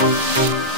Música